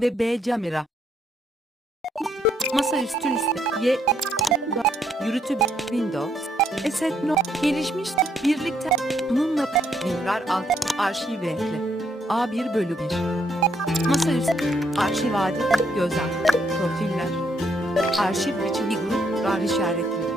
ve B. Camera. Masaüstü liste. Y. Yürütü Windows. Asset No. Gelişmiş. Birlikte. Bununla WinRAR alt. Arşiv ekle. A1 bölü 1. Masaüstü. Arşiv adı. Gözlem. Profiller. Arşiv biçimi grup. RAR işaretli.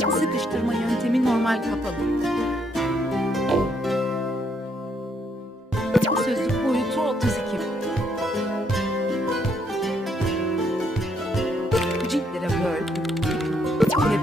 Sıkıştırma yöntemi normal kapalı.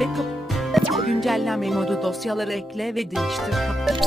Kapı. Güncelleme modu dosyaları ekle ve değiştir.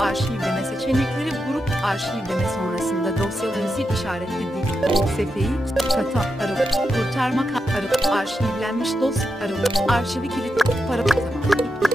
Arşivleme seçenekleri grup arşivleme sonrasında dosyaları sil işaretli değil. Sefeyi, kata, aralık, kurtarma ka- aralık, arşivlenmiş dosya aralık, arşivi kilit, para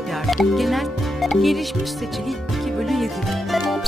yer, genel, gelişmiş seçili 2 bölü 7.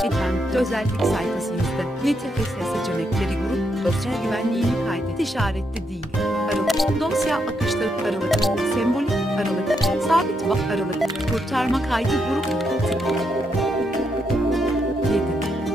Advanced özellik sayfası yüzde. YTFS seçenekleri grup, dosya güvenliğini kaydet işaretli değil. Aralık, dosya akışları aralık, sembolik aralık, sabit bak aralık, kurtarma kaydı grup,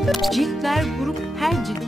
7. Ciltler grup, her cilt,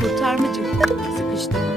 kurtarma cilt, sıkıştırma.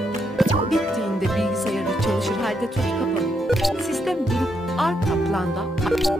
Bittiğinde bilgisayarı çalışır halde tut kapalı. Sistem grup, arka planda,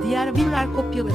diğer WinRAR kopyaları.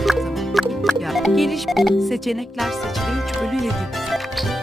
Ya, geliş, seçenekler seçili 3 bölü 7.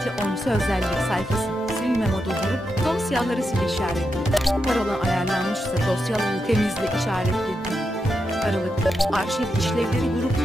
T10 özellik sayfası, silme modu grup, dosyaları sil işaretli. Parola ayarlanmışsa dosyaları temizle işaretli. Aralık, arşiv işlevleri grup,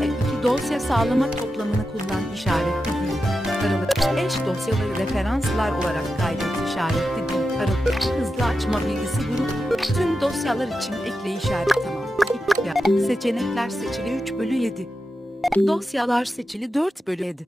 ve iki dosya sağlama toplamını kullan işaretli değil. Aralık, eş dosyaları referanslar olarak kaydet işaretli değil. Aralık, hızlı açma bilgisi grup, tüm dosyalar için ekle işaret tamam. Ya, seçenekler seçili 3 bölü 7. Dosyalar seçili 4 bölü 7.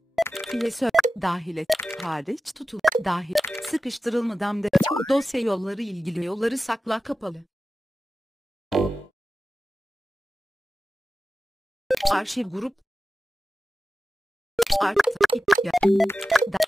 Filesör dahil et, hariç tutul, dahil, sıkıştırılmadan da dosya yolları ilgili yolları sakla kapalı. Arşiv grup Art, ip, ya, da,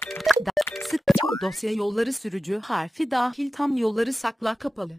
da, sık, dosya yolları sürücü harfi dahil tam yolları sakla kapalı.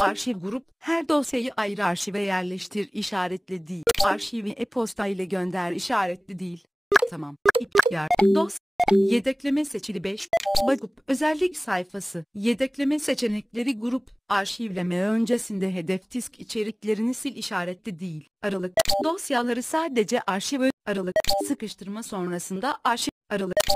Arşiv grup, her dosyayı ayrı arşive yerleştir işaretli değil. Arşivi e-posta ile gönder işaretli değil. Tamam. İp, yer, dos, yedekleme seçili 5. Bakıp özellik sayfası, yedekleme seçenekleri grup, arşivleme öncesinde hedef disk içeriklerini sil işaretli değil. Aralık, dosyaları sadece arşiv aralık, sıkıştırma sonrasında arşiv aralık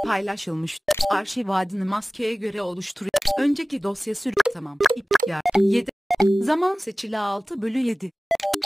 paylaşılmış. Arşiv adını maskeye göre oluştur. Önceki dosya sürü tamam. İp, yer, yedek, zaman seçili 6 bölü 7.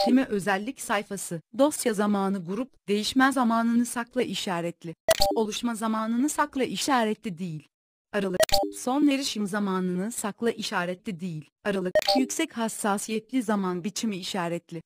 Time özellik sayfası, dosya zamanı grup, değişme zamanını sakla işaretli. Oluşma zamanını sakla işaretli değil. Aralık, son erişim zamanını sakla işaretli değil. Aralık, yüksek hassasiyetli zaman biçimi işaretli.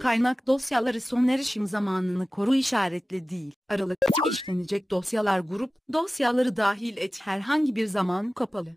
Kaynak dosyaları son erişim zamanını koru işaretli değil. Aralık, işlenecek dosyalar grup, dosyaları dahil et herhangi bir zaman kapalı.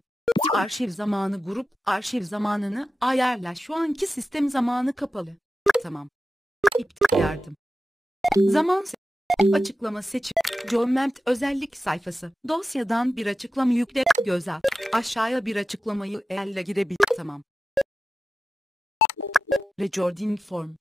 Arşiv zamanı grup, arşiv zamanını ayarla şu anki sistem zamanı kapalı. Tamam. İptal yardım. Zaman se- açıklama seçim. Comment özellik sayfası. Dosyadan bir açıklama yükle. Göz at. Aşağıya bir açıklamayı elle girebil. Tamam. Recording form.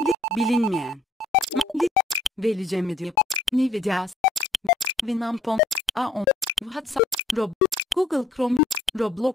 Li- bilinmeyen. Li- Velice medya. Nvidias. Winampon. A10. WhatsApp. Rob. Google Chrome. Roblox.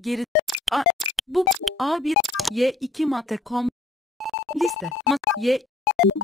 Geri. A. Bu. A1. Y2 Mate.com. Liste. Ma Y.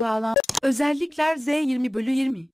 Bağlan. Özellikler Z20 bölü 20.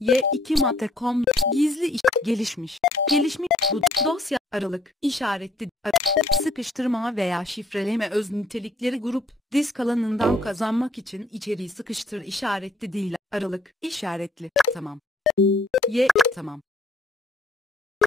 Y2 Mate.com. Gizli iş. Gelişmiş. Gelişmiş. Bu dosya aralık işaretli ar- sıkıştırma veya şifreleme öz nitelikleri grup disk alanından kazanmak için içeriği sıkıştır işaretli değil aralık işaretli tamam y tamam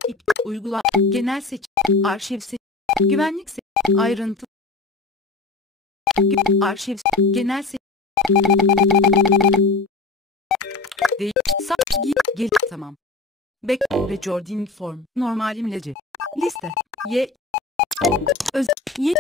İp, uygula genel seç arşiv seç güvenlik seç ayrıntı. Arşiv genel seç. Değil sa gi gel tamam. Bek recording form normal imleci liste y öz y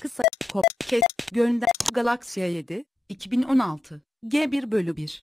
kısa kop kes gönder Galaxia 7 2016 G1 bölü 1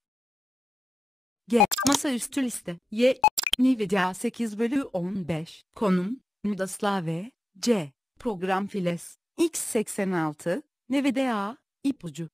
G masaüstü liste Y Nvidia 8 bölü 15 konum Nudaslave C program files X86 Nvidia ipucu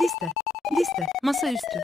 liste liste masaüstü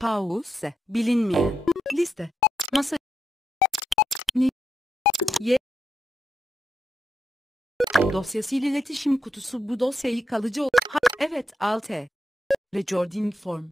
Pause. Bilinmeyen. Liste. Masa. Ni. Ye. Dosyasıyla iletişim kutusu bu dosyayı kalıcı ol. Ha, evet alt E. Recording form.